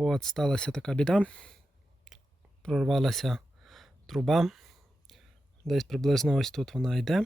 От, сталася така біда. Прорвалася труба. Десь приблизно ось тут вона йде.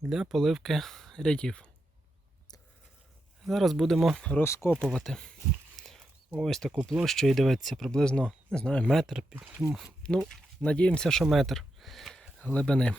Для поливки рядів. Зараз будемо розкопувати. Ось таку площу і дивитися приблизно, не знаю, метр. Ну, надіємося, що метр глибини.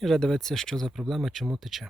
І вже дивитися, що за проблема, чому тече.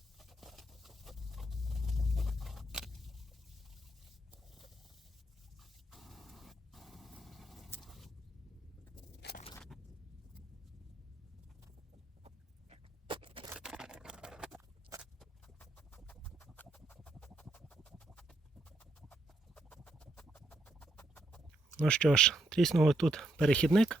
Ну що ж, тріснув тут перехідник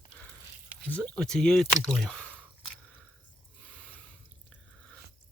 з оцією трубою.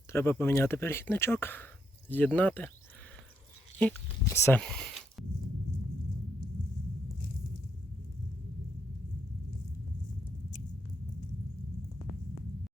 Треба поміняти перехідничок, з'єднати і все.